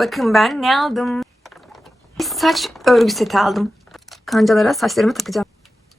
Bakın ben ne aldım. Bir saç örgü seti aldım. Kancalara saçlarımı takacağım.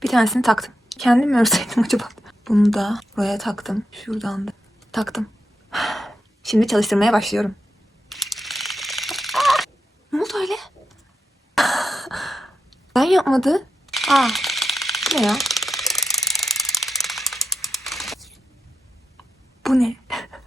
Bir tanesini taktım. Kendim mi örseydim acaba? Bunu da buraya taktım. Şuradan da taktım. Şimdi çalıştırmaya başlıyorum. Ne oldu öyle? Ben yapmadı. Aa, ne ya? Bu ne?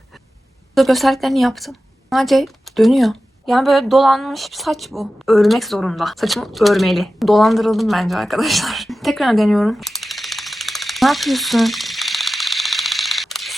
Burada gösterdiklerini yaptım. Sadece dönüyor. Yani böyle dolanmış bir saç bu. Örmek zorunda. Saçımı örmeli. Dolandırıldım bence arkadaşlar. Tekrar deniyorum. Ne yapıyorsun?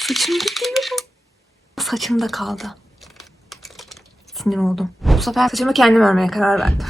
Saçım gidiyor. Saçımda kaldı. Sinir oldum. Bu sefer saçımı kendim örmeye karar verdim.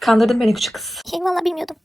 Kandırdın beni küçük kız. Şey valla bilmiyordum.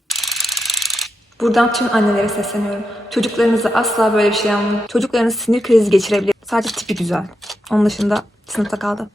Buradan tüm annelere sesleniyorum. Çocuklarınızı asla böyle bir şey yapmayın. Çocuklarınız sinir krizi geçirebilir. Sadece tipi güzel. Onun dışında sınıfta kaldı.